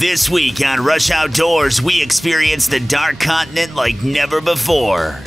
This week on Rush Outdoors, we experience the dark continent like never before.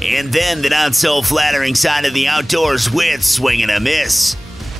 And then the not so flattering side of the outdoors with Swing and a Miss.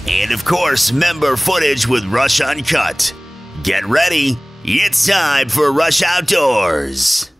And of course, member footage with Rush Uncut. Get ready, it's time for Rush Outdoors.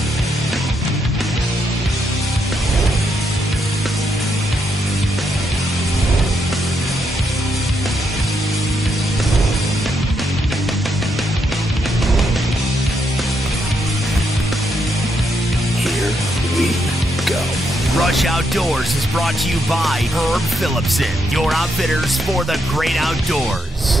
Outdoors is brought to you by Herb Phillipson, your outfitters for the great outdoors.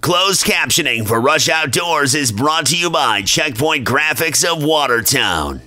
Closed captioning for Rush Outdoors is brought to you by Checkpoint Graphics of Watertown.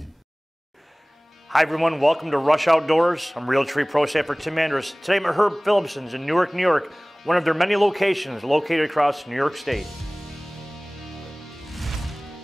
Hi everyone, welcome to Rush Outdoors. I'm Realtree Pro Staffer Tim Andrus. Today I'm at Herb Phillipson's in Newark, New York, one of their many locations located across New York State.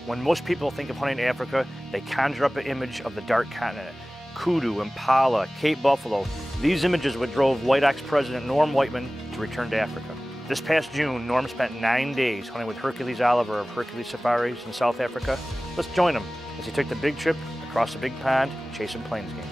When most people think of hunting in Africa, they conjure up an image of the dark continent. Kudu, Impala, Cape Buffalo. These images what drove White Ox President Norm Whiteman to return to Africa. This past June, Norm spent nine days hunting with Hercules Oliver of Hercules Safaris in South Africa. Let's join him as he took the big trip across the big pond chasing plains game.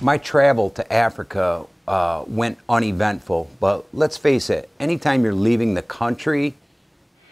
My travel to Africa uh, went uneventful, but let's face it, anytime you're leaving the country,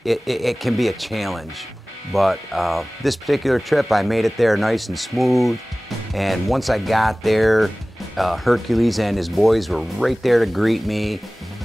it, it, it can be a challenge. But uh, this particular trip, I made it there nice and smooth. And once I got there, uh, Hercules and his boys were right there to greet me.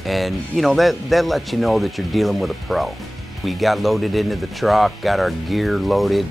And you know, that, that lets you know that you're dealing with a pro. We got loaded into the truck, got our gear loaded,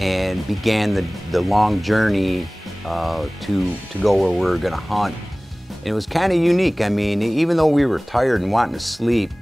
and began the, the long journey uh, to, to go where we were gonna hunt. And it was kind of unique. I mean, even though we were tired and wanting to sleep,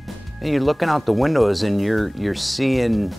and you're looking out the windows and you're, you're seeing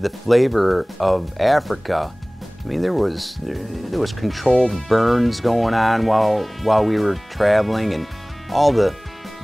the flavor of Africa. I mean, there was there was controlled burns going on while while we were traveling, and all the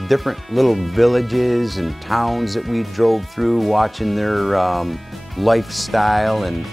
different little villages and towns that we drove through, watching their um, lifestyle, and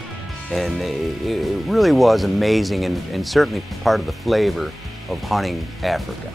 and it, it, really was amazing, and, and certainly part of the flavor of hunting Africa.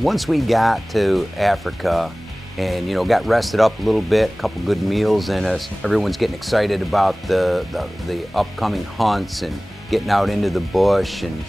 Once we got to Africa, and you know got rested up a little bit a couple good meals and us everyone's getting excited about the, the, the upcoming hunts and getting out into the bush and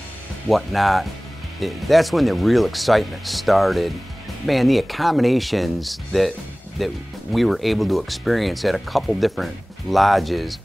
whatnot. It, that's when the real excitement started. Man the accommodations that that we were able to experience at a couple different lodges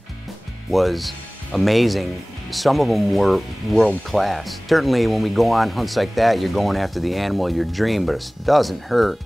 was amazing. Some of them were world class certainly when we go on hunts like that you're going after the animal your dream but it doesn't hurt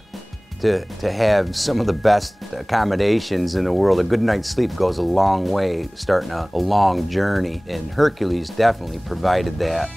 to, to have some of the best accommodations in the world. A good night's sleep goes a long way starting a, a long journey, and Hercules definitely provided that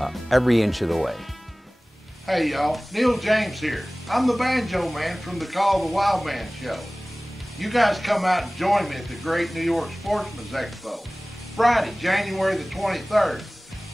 uh, every inch of the way. Hey y'all, Neil James here. I'm the banjo man from the Call the Wild Man show. You guys come out and join me at the Great New York Sportsman's Expo, Friday, January the 23rd.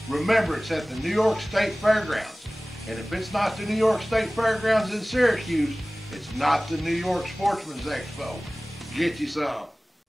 Remember, it's at the New York State Fairgrounds. And if it's not the New York State Fairgrounds in Syracuse, it's not the New York Sportsman's Expo. Get you some.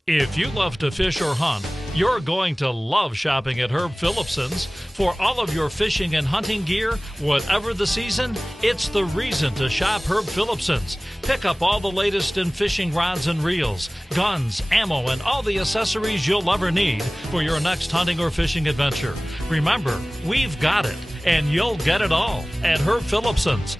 If you love to fish or hunt, you're going to love shopping at Herb Phillipson's. For all of your fishing and hunting gear, whatever the season, it's the reason to shop Herb Phillipson's. Pick up all the latest in fishing rods and reels, guns, ammo, and all the accessories you'll ever need for your next hunting or fishing adventure. Remember, we've got it and you'll get it all at Herb Phillipson's.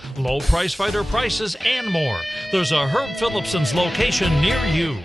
Low price fighter prices and more. There's a Herb Phillipson's location near you.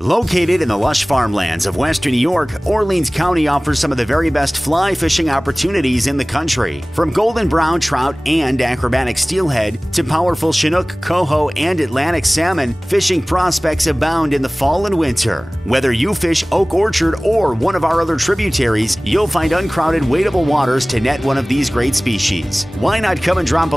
Located in the lush farmlands of western New York, Orleans County offers some of the very best fly fishing opportunities in the country. From golden brown trout and acrobatic steelhead to powerful Chinook, coho, and Atlantic salmon, fishing prospects abound in the fall and winter. Whether you fish Oak Orchard or one of our other tributaries, you'll find uncrowded, wadeable waters to net one of these great species. Why not come and drop a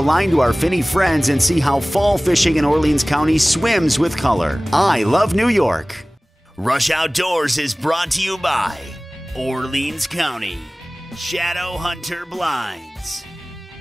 line to our finny friends and see how fall fishing in Orleans County swims with color? I love New York. Rush Outdoors is brought to you by Orleans County, Shadow Hunter Blinds,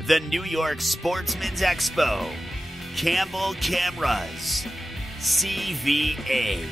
the New York Sportsman's Expo, Campbell Cameras, CVA,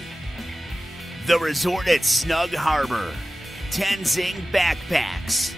the resort at Snug Harbor, Tenzing Backpacks,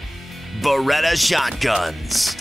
Beretta Shotguns,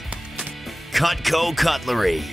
Cutco Cutlery,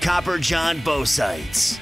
Copper John Bow Sights,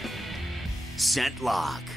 ScentLok,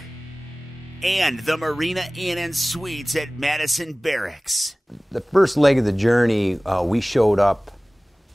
and the Marina Inn and Suites at Madison Barracks. The first leg of the journey, uh, we showed up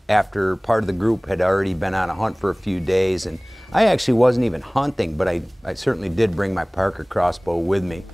after part of the group had already been on a hunt for a few days, and I actually wasn't even hunting, but I, I certainly did bring my Parker crossbow with me.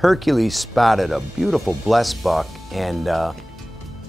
Hercules spotted a beautiful blesbuck and uh,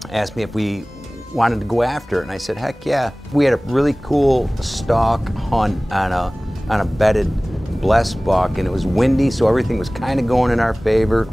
asked me if we wanted to go after it, and I said, heck yeah. We had a really cool stalk hunt on a, on a bedded blesbuck, and it was windy, so everything was kind of going in our favor.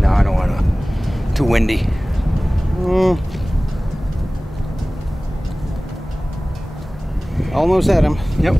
No, I don't want to. Too windy. Hmm. Almost had him. Yep.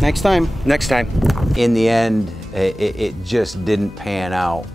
Next time. Next time. In the end, it, it just didn't pan out.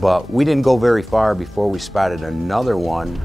But we didn't go very far before we spotted another one.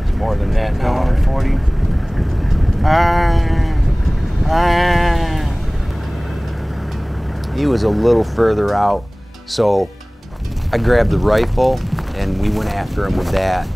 It's more than that now. 140. Ah, ah. He was a little further out, so I grabbed the rifle and we went after him with that.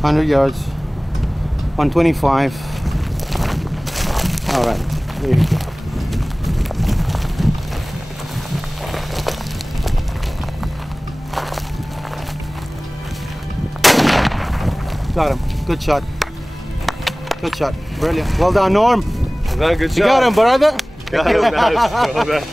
Hundred yards. 125. All right. Good shot. Good shot. Brilliant. Well done, Norm. Not a good You got him, brother. Nice.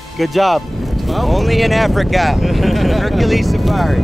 Good job. Only in Africa. Hercules Safari.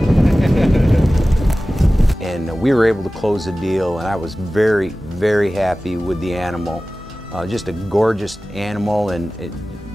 and we were able to close the deal, and I was very, very happy with the animal. Uh, just a gorgeous animal, and it,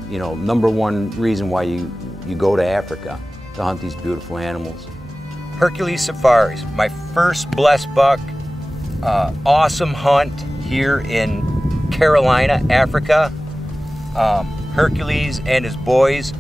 you know, number one reason why you, you go to Africa to hunt these beautiful animals. Hercules Safaris, my first blesbuck, uh, awesome hunt here in Carolina, Africa. Um, Hercules and his boys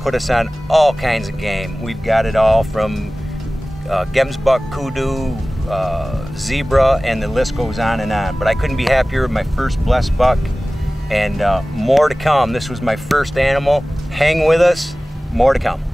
put us on all kinds of game. We've got it all from uh, Gemsbuck, kudu, uh, zebra, and the list goes on and on. But I couldn't be happier with my first blesbuck, and uh, more to come. This was my first animal. Hang with us, more to come.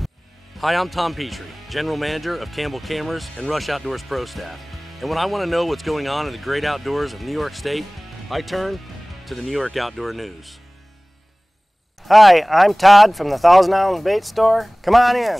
Hi, I'm Tom Petrie, General Manager of Campbell Cameras and Rush Outdoors Pro Staff. And when I want to know what's going on in the great outdoors of New York State, I turn to the New York Outdoor News. Hi, I'm Todd from the Thousand Islands Bait Store. Come on in.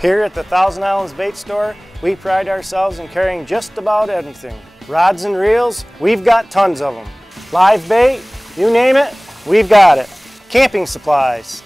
Here at the Thousand Islands Bait Store, we pride ourselves in carrying just about anything. Rods and reels, we've got tons of them. Live bait, you name it, we've got it. Camping supplies,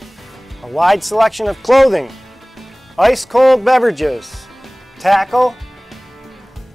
a wide selection of clothing, ice cold beverages, tackle.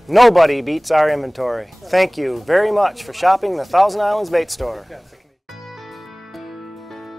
Nobody beats our inventory. Thank you very much for shopping the Thousand Islands Bait Store.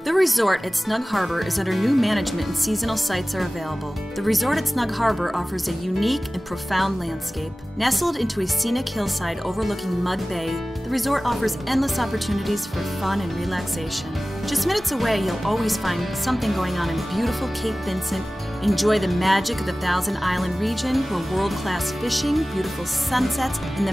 The resort at Snug Harbor is under new management and seasonal sites are available. The resort at Snug Harbor offers a unique and profound landscape. Nestled into a scenic hillside overlooking Mud Bay, the resort offers endless opportunities for fun and relaxation. Just minutes away, you'll always find something going on in beautiful Cape Vincent. Enjoy the magic of the Thousand Island region where world class fishing, beautiful sunsets, and the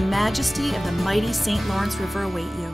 majesty of the mighty St. Lawrence River await you.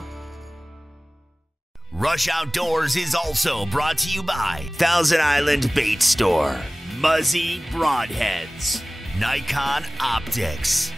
Rush Outdoors is also brought to you by Thousand Island Bait Store, Muzzy Broadheads, Nikon Optics,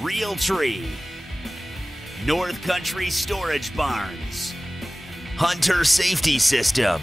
Realtree, North Country Storage Barns, Hunter Safety System,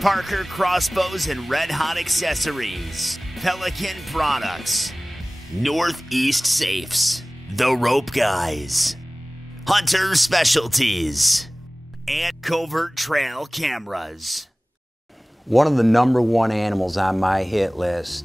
Parker Crossbows and Red Hot Accessories, Pelican Products, Northeast Safes, The Rope Guys, Hunter Specialties, and Covert Trail Cameras. One of the number one animals on my hit list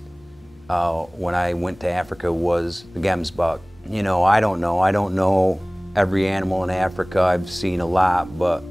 uh, when I went to Africa was the gemsbuck. You know, I don't know. I don't know every animal in Africa. I've seen a lot, but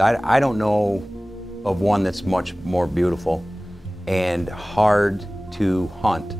I, I don't know of one that's much more beautiful and hard to hunt.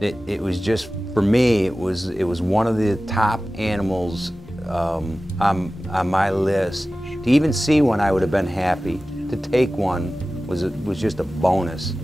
It, it was just, for me, it was, it was one of the top animals um, on, on my list. To even see one, I would have been happy. To take one was, was just a bonus.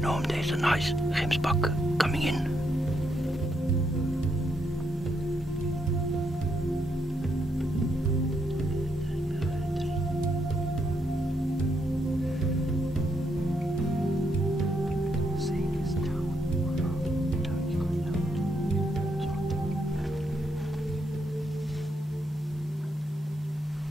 Norm, there's a nice gemsbuck coming in.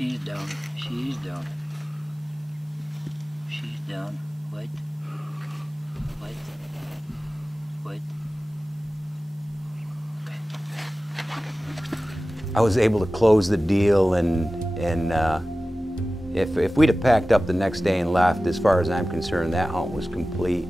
She's down. She's down. She's down. Wait. Wait. Wait. I was able to close the deal and, and uh, if, if we'd have packed up the next day and left, as far as I'm concerned, that hunt was complete.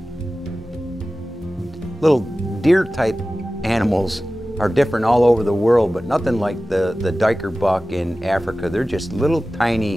Little deer type animals are different all over the world, but nothing like the, the Duiker buck in Africa. They're just little tiny,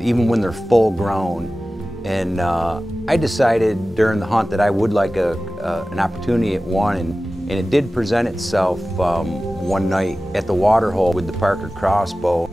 even when they're full grown. And uh, I decided during the hunt that I would like a, uh, an opportunity at one, and, and it did present itself um, one night at the waterhole with the Parker crossbow.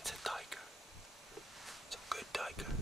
It's a duiker. It's a good duiker.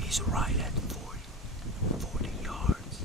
He's right at 40, 40 yards.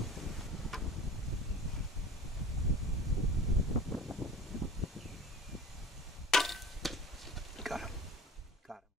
Got him.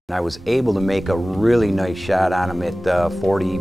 And I was able to make a really nice shot on him at uh, 40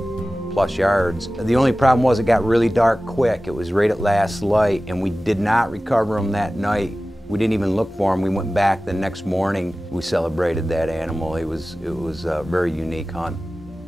plus yards. The only problem was it got really dark quick. It was right at last light, and we did not recover him that night. We didn't even look for him. We went back the next morning. We celebrated that animal. It was, it was a very unique hunt.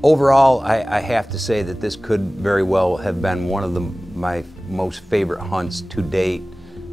Overall, I, I have to say that this could very well have been one of the, my most favorite hunts to date,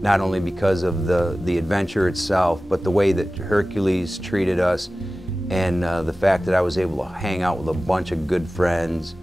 not only because of the, the adventure itself, but the way that Hercules treated us and uh, the fact that I was able to hang out with a bunch of good friends.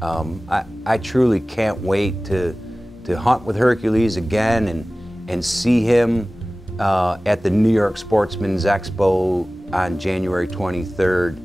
Um, I, I truly can't wait to, to hunt with Hercules again and, and see him uh, at the New York Sportsman's Expo on January 23rd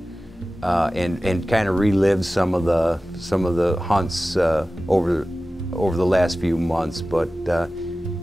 uh, and, and kind of relive some of the, some of the hunts uh, over, over the last few months. But uh,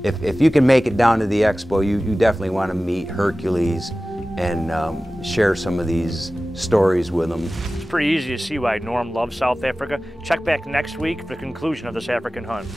if, if you can make it down to the expo, you, you definitely want to meet Hercules and um, share some of these stories with them. It's pretty easy to see why Norm loves South Africa. Check back next week for the conclusion of this African hunt.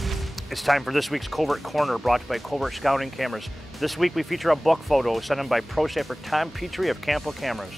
It's time for this week's Covert Corner brought to you by Covert Scouting Cameras. This week we feature a book photo sent in by pro staffer Tom Petrie of Campbell Cameras.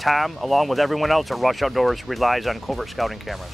Tom, along with everyone else at Rush Outdoors, relies on Covert Scouting Cameras.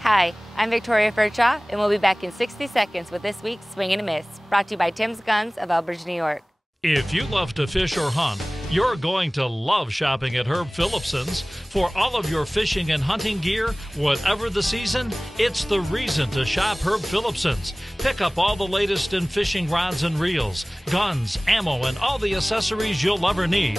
Hi, I'm Victoria Furchaw, and we'll be back in 60 seconds with this week's Swing and a Miss, brought to you by Tim's Guns of Elbridge, New York. If you love to fish or hunt, you're going to love shopping at Herb Phillipson's. For all of your fishing and hunting gear, whatever the season, it's the reason to shop Herb Phillipson's. Pick up all the latest in fishing rods and reels, guns, ammo, and all the accessories you'll ever need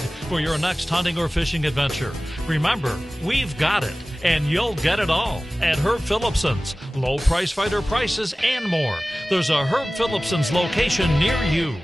for your next hunting or fishing adventure. Remember, we've got it, and you'll get it all at Herb Phillipson's. Low price fighter prices and more. There's a Herb Phillipson's location near you.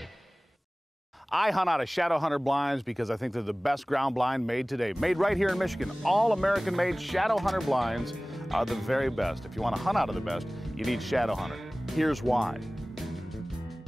I hunt out of Shadow Hunter blinds because I think they're the best ground blind made today. Made right here in Michigan. All American made Shadow Hunter blinds are the very best. If you want to hunt out of the best, you need Shadow Hunter. Here's why.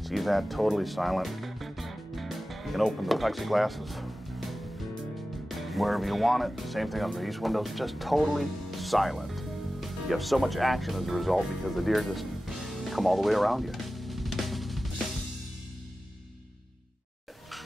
See that? Totally silent. You can open the plexiglasses wherever you want it. Same thing on these windows, just totally silent. You have so much action as a result because the deer just come all the way around you.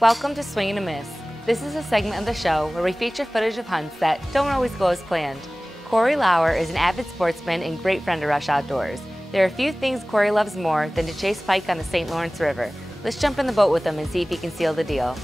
Welcome to Swing and a Miss. This is a segment of the show where we feature footage of hunts that don't always go as planned. Corey Lauer is an avid sportsman and great friend of Rush Outdoors. There are a few things Corey loves more than to chase pike on the St. Lawrence River. Let's jump in the boat with him and see if he can seal the deal.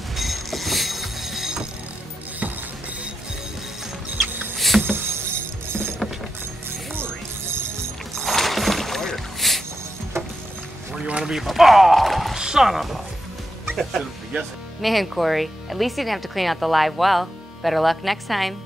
Where do you want to be? Oh, son of a... Man, Corey, at least you didn't have to clean out the live well. Better luck next time.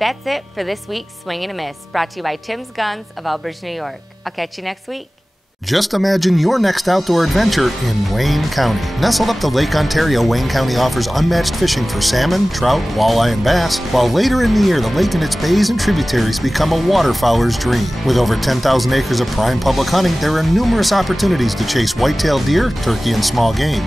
That's it for this week's Swing and a Miss, brought to you by Tim's Guns of Elbridge, New York. I'll catch you next week. Just imagine your next outdoor adventure in Wayne County. Nestled up to Lake Ontario, Wayne County offers unmatched fishing for salmon, trout, walleye, and bass, while later in the year the lake and its bays and tributaries become a waterfowler's dream. With over 10,000 acres of prime public hunting, there are numerous opportunities to chase white-tailed deer, turkey, and small game.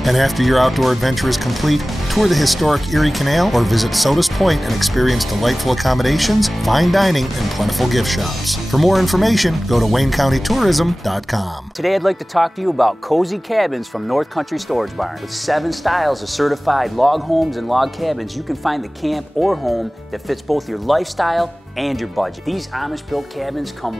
And after your outdoor adventure is complete, tour the historic Erie Canal or visit Sodus Point and experience delightful accommodations, fine dining, and plentiful gift shops. For more information, go to WayneCountyTourism.com. Today I'd like to talk to you about Cozy Cabins from North Country Storage Barn. With seven styles of certified log homes and log cabins, you can find the camp or home that fits both your lifestyle and your budget. These Amish built cabins come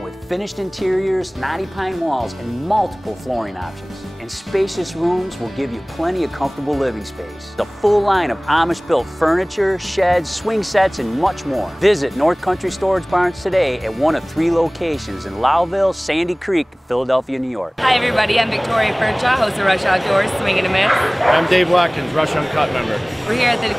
with finished interiors, knotty pine walls, and multiple flooring options. And spacious rooms will give you plenty of comfortable living space. The full line of Amish built furniture, sheds, swing sets, and much more. Visit North Country Storage Barns today at one of three locations in Lowville, Sandy Creek, Philadelphia, New York. Hi, everybody. I'm Victoria Percha, host of Rush Outdoors, Swing and a Miss. I'm Dave Watkins, Rush Uncut member. We're here at the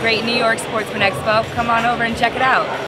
Great New York Sportsman Expo. Come on over and check it out.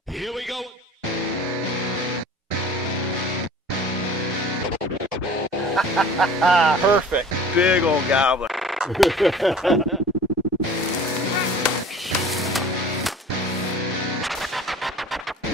Perfect. Big old gobbler.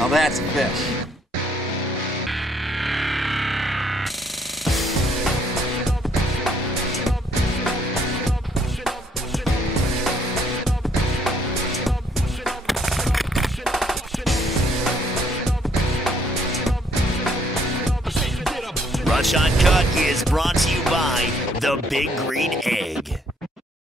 Now that's a fish.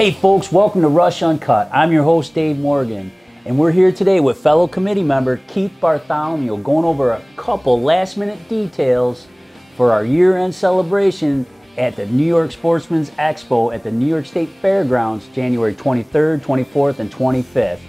Hey folks, welcome to Rush Uncut. I'm your host Dave Morgan, and we're here today with fellow committee member Keith Bartholomew going over a couple last minute details for our year end celebration at the New York Sportsman's Expo at the New York State Fairgrounds January 23rd, 24th, and 25th.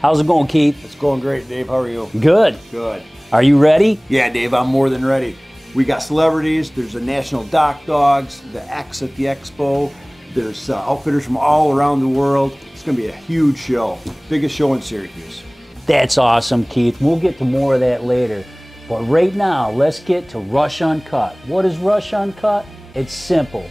How's it going, Keith? It's going great, Dave. How are you? Good. Good. Are you ready? Yeah, Dave, I'm more than ready. We got celebrities, there's the National Dock Dogs, the X at the Expo, there's uh, outfitters from all around the world. It's going to be a huge show, biggest show in Syracuse. That's awesome, Keith. We'll get to more of that later. But right now, let's get to Rush Uncut. What is Rush Uncut? It's simple.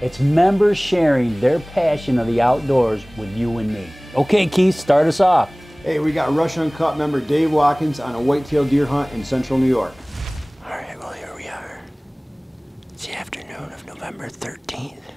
It's members sharing their passion of the outdoors with you and me. Okay, Keith, start us off. Hey, we got Rush Uncut member Dave Watkins on a whitetail deer hunt in central New York. All right, well, here we are. It's the afternoon of November 13th.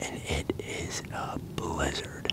And it is a blizzard.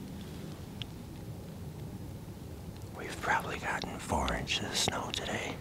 We've probably gotten four inches of snow today.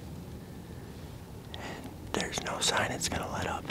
And there's no sign it's going to let up.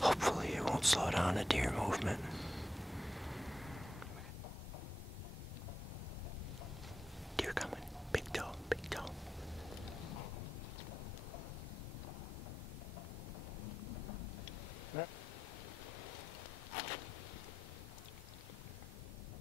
Hopefully, it won't slow down the deer movement. Deer coming. Big toe, big toe.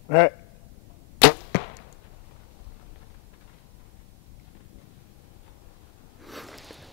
All right.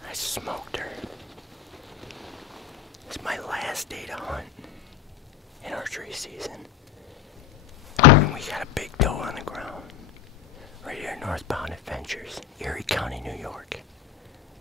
I smoked her. It's my last day to hunt in archery season. And we got a big doe on the ground. Right here, Northbound Adventures, Erie County, New York.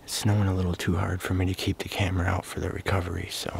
It's snowing a little too hard for me to keep the camera out for the recovery, so.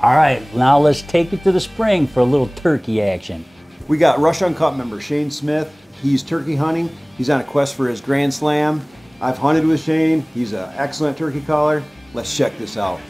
All right, now let's take it to the spring for a little turkey action. We got Rush Uncut member Shane Smith. He's turkey hunting. He's on a quest for his Grand Slam. I've hunted with Shane. He's an excellent turkey caller. Let's check this out.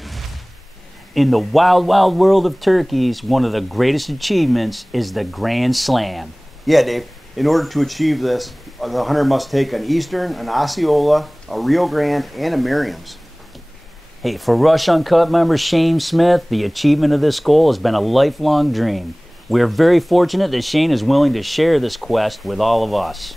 In the wild, wild world of turkeys, one of the greatest achievements is the Grand Slam. Yeah, Dave. In order to achieve this, the hunter must take an Eastern, an Osceola, a Rio Grande, and a Merriam's. Hey, for Rush Uncut member Shane Smith, the achievement of this goal has been a lifelong dream. We are very fortunate that Shane is willing to share this quest with all of us.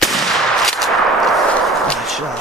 Good shot.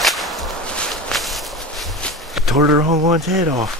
Tore the wrong one's head off.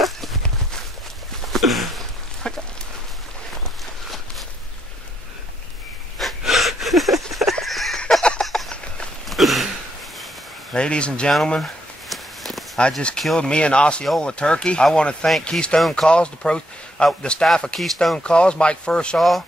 Ladies and gentlemen, I just killed me an Osceola turkey. I want to thank Keystone Calls, the, pro, uh, the staff of Keystone Calls, Mike Furshaw,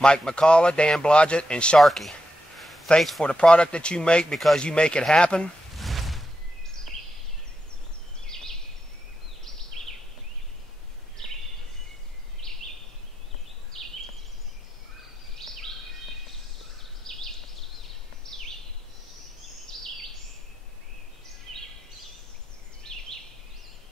Mike McCullough, Dan Blodgett, and Sharkey. Thanks for the product that you make because you make it happen.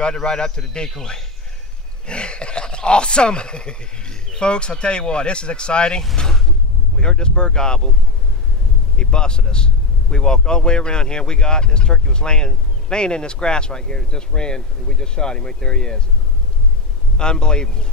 It right up to the decoy. awesome! Folks, I'll tell you what, this is exciting. We heard this bird gobble. He busted us. We walked all the way around here. We got this turkey was laying laying in this grass right here. It just ran and we just shot him. Right there he is. Unbelievable.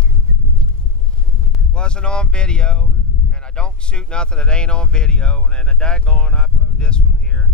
Wasn't on video, and I don't shoot nothing that ain't on video. And then a daggone, I blew this one here.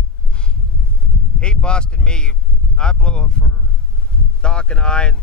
He busted me. I blew it for Doc and I, and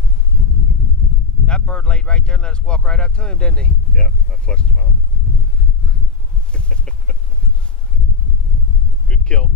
that bird laid right there and let us walk right up to him, didn't he? Yeah, I flushed him out. Good kill.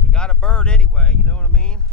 We got a bird anyway, you know what I mean?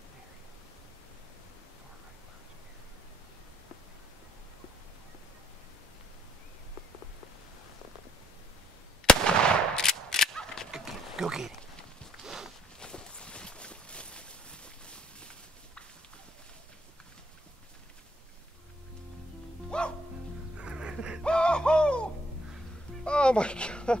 Oh my God.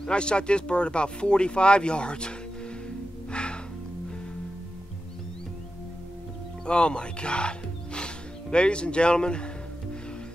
And I shot this bird about 45 yards. Oh my God. Ladies and gentlemen,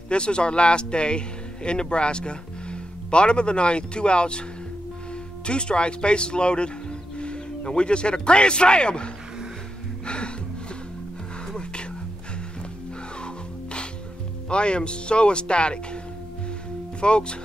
this is our last day in Nebraska. Bottom of the ninth, two outs, two strikes, bases loaded, and we just hit a grand slam! I am so ecstatic. Folks,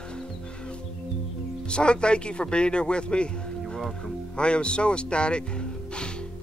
son, thank you for being there with me. You're welcome. I am so ecstatic.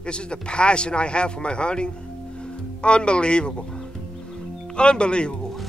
This is the passion I have for my hunting. Unbelievable. Unbelievable.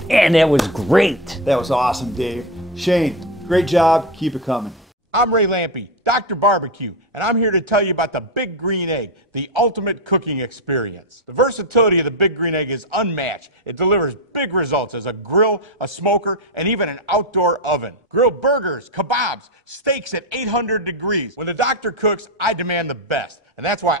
And that was great. That was awesome, Dave. Shane, great job. Keep it coming. I'm Ray Lampe, Dr. Barbecue, and I'm here to tell you about the Big Green Egg, the ultimate cooking experience. The versatility of the Big Green Egg is unmatched. It delivers big results as a grill, a smoker, and even an outdoor oven. Grill burgers, kebabs, steaks at 800 degrees. When the doctor cooks, I demand the best, and that's why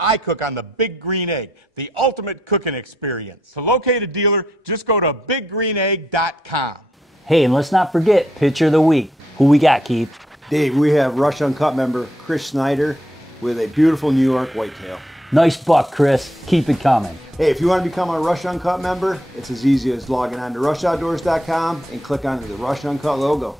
I cook on the Big Green Egg, the ultimate cooking experience. To locate a dealer, just go to biggreenegg.com. Hey, and let's not forget Pitcher of the Week. Who we got, Keith? Dave, we have Rush Uncut member Chris Snyder with a beautiful New York whitetail. Nice buck, Chris. Keep it coming. Hey, if you want to become a Rush Uncut member, it's as easy as logging on to rushoutdoors.com and click on the Rush Uncut logo.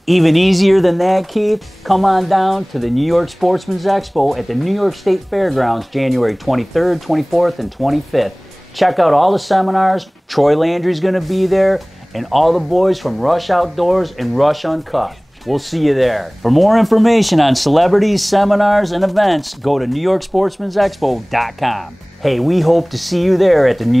Even easier than that, Keith, come on down to the New York Sportsman's Expo at the New York State Fairgrounds January 23rd, 24th, and 25th. Check out all the seminars. Troy Landry's going to be there, and all the boys from Rush Outdoors and Rush Uncut. We'll see you there. For more information on celebrities, seminars, and events, go to NewYorkSportsman'sExpo.com. Hey, we hope to see you there at the New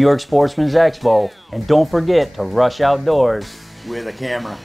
York Sportsman's Expo. And don't forget to rush outdoors with a camera.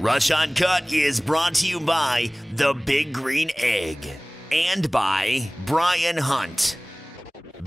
Rush Uncut is brought to you by The Big Green Egg and by Brian Hunt.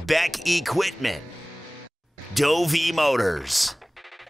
Beck Equipment, Dovey Motors,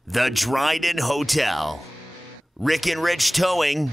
The Dryden Hotel, Rick and Rich Towing,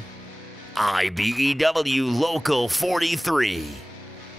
IBEW Local 43,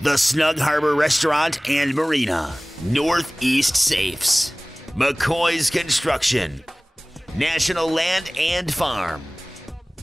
The Snug Harbor Restaurant and Marina, Northeast Safes, McCoy's Construction, National Land and Farm,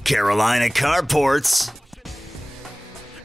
Carolina Carports,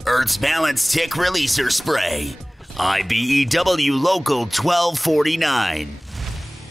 Earth's Balance Tick Releaser Spray, IBEW Local 1249.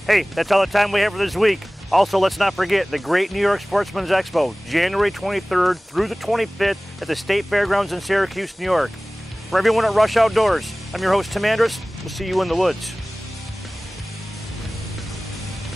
Hey, that's all the time we have for this week. Also, let's not forget the Great New York Sportsman's Expo, January 23rd through the 25th at the State Fairgrounds in Syracuse, New York. For everyone at Rush Outdoors, I'm your host, Tim Andrus. We'll see you in the woods.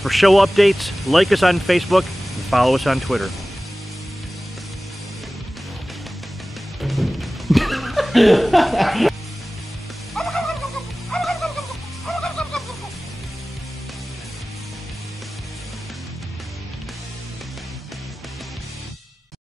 For show updates, like us on Facebook and follow us on Twitter.